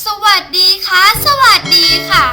สวัสดีค่ะ สวัสดีค่ะ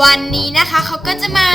วันนี้นะคะเขาก็จะมา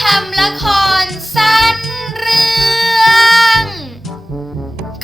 ทำละครสั้นเรื่อง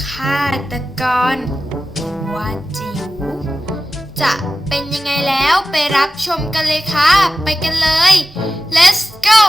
ฆาตกรตัวจิ๋วจะเป็นยังไงแล้วไปรับชมกันเลยค่ะ ไปกันเลย let's go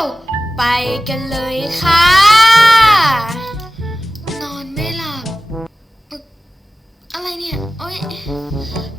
ไปกันเลยค่ะ เนี่ยโอ๊ย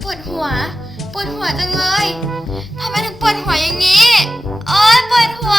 ปวดหัว ปวดหัวจังเลยทำไมถึงปวดหัวอย่างนี้โอ๊ยปวดหัว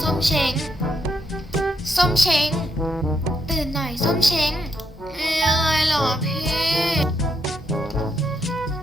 ส้มเช้งส้มเช้งตื่นหน่อยส้มเช้งมีอะไรหรอพี่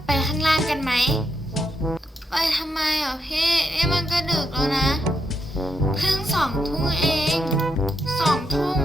ไปข้างล่างกันไหม ไปทำไมหรอพี่นี่มันก็ดึกแล้วนะ เพิ่งสองทุ่มเองสองทุ่ม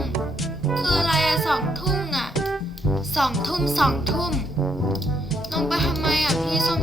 คืออะไรอะสองทุ่มอะสองทุ่มสองทุ่มลงไปทำไมอะพี่ส้ม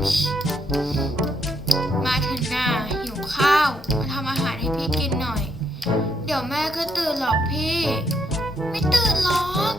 มาถึงหน่ะหิวข้าวมาทำอาหารให้พี่กินหน่อย เดี๋ยวแม่ก็ตื่นหรอกพี่ ไม่ตื่นหรอก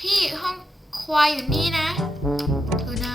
พี่ห้องควายอยู่นี่นะเธอหน้า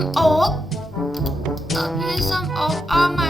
มโอ๊กเออพี่ส้มโอ๊กอ้อมมา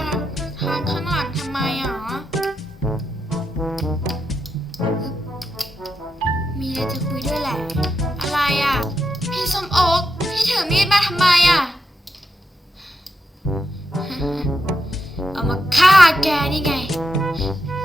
ทางข้างหลังทำไมอะอึ๊บมีอะไรจะคุยด้วยแหละ อะไรอะ พี่ส้มโอ๊กพี่ถือมีดมาทำไมอะ เอามาฆ่าแกนี่ไง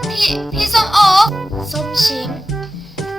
พี่พี่ส้มโอ๊กส้มช้ง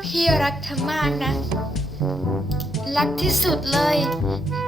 พี่รักเธอมากนะ รักที่สุดเลย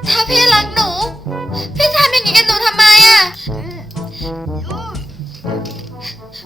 ถ้าพี่รักหนู พี่ทำอย่างนี้กับหนูทำไมอะ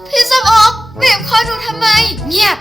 พี่สมอ๊กบีบคอหนูทำไม เงียบ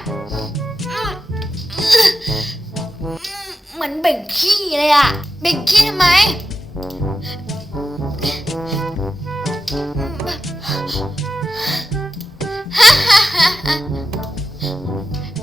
เหมือนเบ่งขี้เลยอะเบ่งขี้ทำไม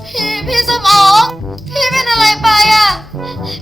พี่พี่สมองพี่เป็นอะไรไปอะ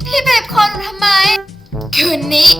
พี่เบบคอหนูทำไม คืนนี้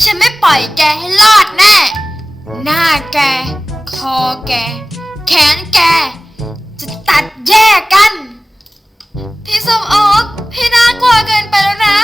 ฉันไม่ปล่อยแกให้รอดแน่ หน้าแก คอแก แขนแก จะตัดแยกกัน พี่สมโอกพี่น่ากลัวเกินไปแล้วนะ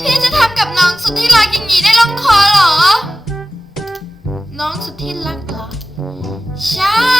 พี่จะทำกับน้องสุดที่รักอย่างนี้ได้ลงคอเหรอ น้องสุดที่รักเหรอ ใช่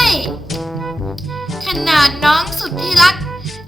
ขนาดน้องสุดที่รัก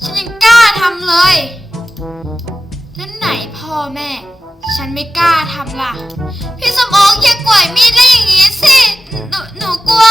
ฉันยังกล้าทำเลยแล้วไหนพ่อแม่ ฉันไม่กล้าทำล่ะ พี่สมองอย่ากล่วยมีดได้อย่างนี้สิ หนูหนูกลัว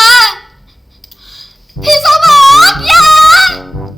พี่สมองอย่า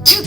ชึบ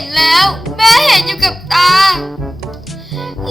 นแล้ว แม่เห็นอยู่กับตา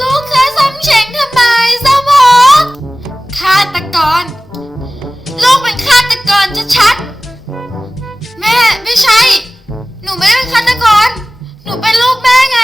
ลูกค้าส้มเชงทำไมส้มโอ๊กฆาตกร ลูกเป็นฆาตกรชัดๆแม่ไม่ใช่ หนูไม่ได้เป็นฆาตกร หนูเป็นลูกแม่ไง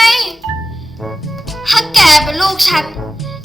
ถ้าแกเป็นลูกฉัน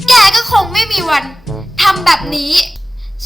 แกก็คงไม่มีวันทำแบบนี้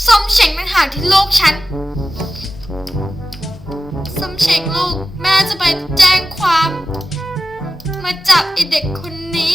ส้มเฉงต่างหากที่ลูกฉัน เฉงลูก แม่จะไปแจ้งความ มาจับไอเด็กคนนี้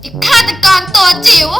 ไอีกฆาตกรตัวจิ๋ว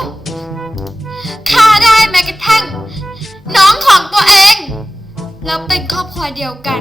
ฆ่าได้แม้กระทั่ง น้องของตัวเอง แล้วเป็นครอบครัวเดียวกัน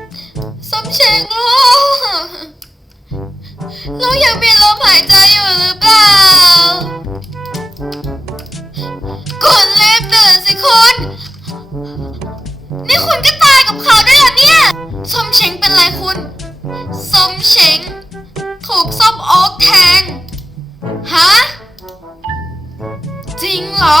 จริงเหรอ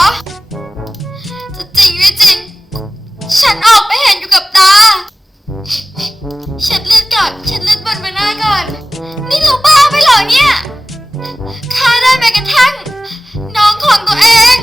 จะจริงไม่จริง ฉันออกไปเห็นอยู่กับตา เช็ดเลือดก่อนเช็ดเลือดบนใบหน้าก่อน นี่เราบ้าไปเหรอเนี่ยฆ่าได้แม้กระทั่ง น้องของตัวเอง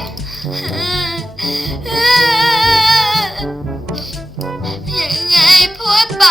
ยังไงพูดไป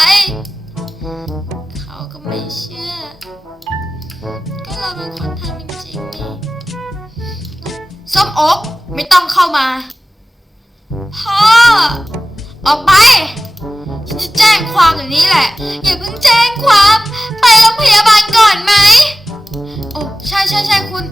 โอ๊กไม่ต้องเข้ามา พ่อ ออกไป ฉันจะแจ้งความเดี๋ยวนี้แหละ อย่าเพิ่งแจ้งความ ไปโรงพยาบาลก่อนไหม โอ้ใช่ใช่ใช่คุณ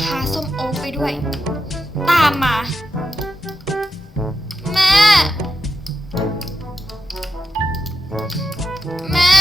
พาส้มโอ๊กไปด้วย ตามมา แม่ แม่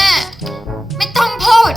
ไม่ต้องพูด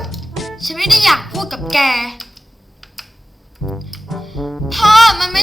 ฉันไม่ได้อยากพูดกับแก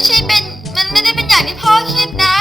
ไม่ใช่เป็น มันไม่ได้เป็นอย่างที่พ่อคิดนะ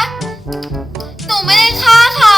หนูไม่ได้ฆ่าเขา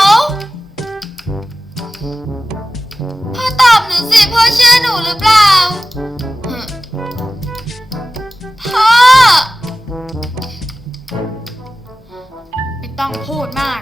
พ่อตอบหนูสิ พ่อเชื่อหนูหรือเปล่า พ่อ ไม่ต้องพูดมาก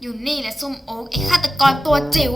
อยู่นี่แหละส้มโอ๊กไอ้ฆาตกรตัวจิ๋ว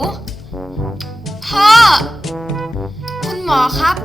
หมอครับ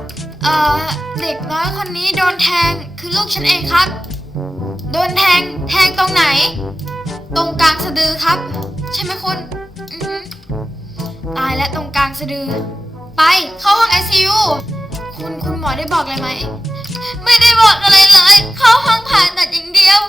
เอ่อ เด็กน้อยคนนี้โดนแทงคือลูกฉันเองครับ โดนแทง แทงตรงไหน ตรงกลางสะดือครับ ใช่ไหมคุณตายแล้วตรงกลางสะดือ ไปเข้าห้องไอซียูคุณคุณหมอได้บอกอะไรไหม ไม่ได้บอกอะไรเลย เข้าห้องผ่าตัดอย่างเดียว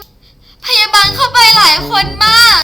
พยาบาลเข้าไปหลายคนมาก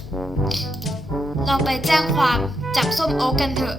เราไปแจ้งความจับส้มโอ๊กกันเถอะ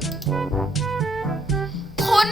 คุณ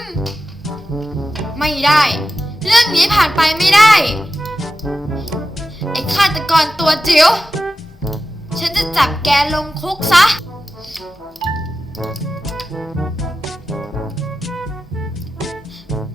ไม่ได้ เรื่องนี้ผ่านไปไม่ได้ ไอ้ฆาตกรตัวจิ๋ว ฉันจะจับแกลงคุกซะ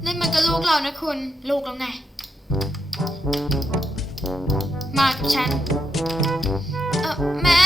นั่นมันก็ลูกเรานะคุณ ลูกเราไง มากับฉัน เออแม่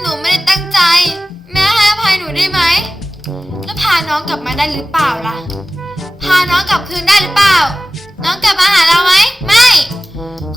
หนูไม่ได้ตั้งใจ แม่ให้อภัยหนูได้ไหม แล้วพาน้องกลับมาได้หรือเปล่าล่ะ พาน้องกลับคืนได้หรือเปล่า น้องกลับมาหาเราไหม ไม่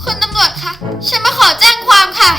คุณตำรวจคะ ฉันมาขอแจ้งความค่ะ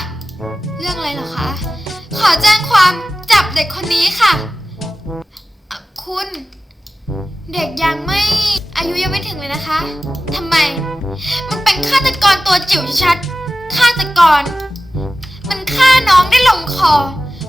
เรื่องอะไรเหรอคะ ขอแจ้งความจับเด็กคนนี้ค่ะ คุณ เด็กยังไม่อายุยังไม่ถึงเลยนะคะ ทำไม มันเป็นฆาตกรตัวจิ๋วชัด ฆาตกร มันฆ่าน้องได้ลงคอ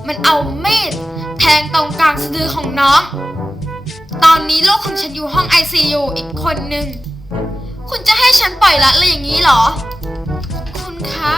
มันเอามีดแทงตรงกลางสะดือของน้อง ตอนนี้ลูกของฉันอยู่ห้อง ICU อีกคนนึง คุณจะให้ฉันปล่อยละเลยอย่างนี้เหรอ คุณคะ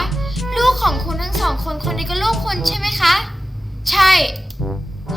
ลูกของคุณทั้งสองคนคนนี้ก็ลูกคุณใช่ไหมคะ ใช่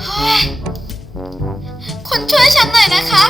เฮ้ยคุณช่วยฉันหน่อยนะคะ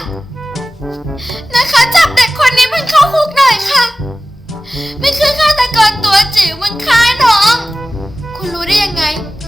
นะคะจับเด็กคนนี้มันเข้าคุกหน่อยค่ะ ไม่คือฆาตกรตัวจิ๋วมันฆ่าน้อง คุณรู้ได้ยังไง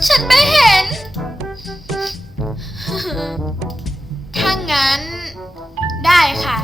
ฉันไม่เห็นั้นได้ค่ะ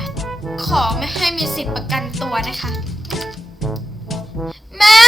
ขอไม่ให้มีสิทธิ์ประกันตัวนะคะ แม่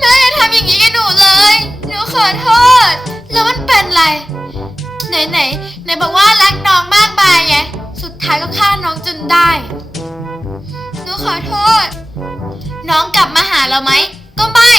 แม่อย่าทำอย่างนี้กับหนูเลย หนูขอโทษ แล้วมันเป็นไร ไหนไหนไหนบอกว่ารักน้องมากมายไง สุดท้ายก็ฆ่าน้องจนได้ หนูขอโทษ น้องกลับมาหาเราไหม ก็ไม่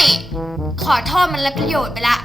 ขอโทษมันไรประโยชน์ไปละ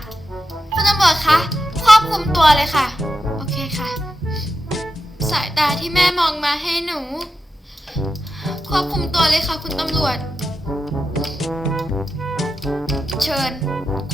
คุณตำรวจคะ ควบคุมตัวเลยค่ะ เคค่ะ สายตาที่แม่มองมาให้หนู ควบคุมตัวเลยค่ะคุณตำรวจ เชิญ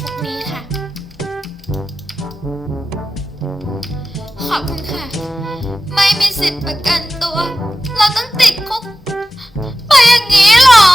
คุกนี้ค่ะ ขอบคุณค่ะ ไม่มีสิทธิ์ประกันตัว เราต้องติดคุก ไปอย่างนี้เหรอ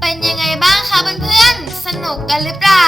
เป็นยังไงบ้างคะเพื่อนๆ สนุกกันหรือเปล่า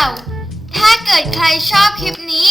ถ้าเกิดใครชอบคลิปนี้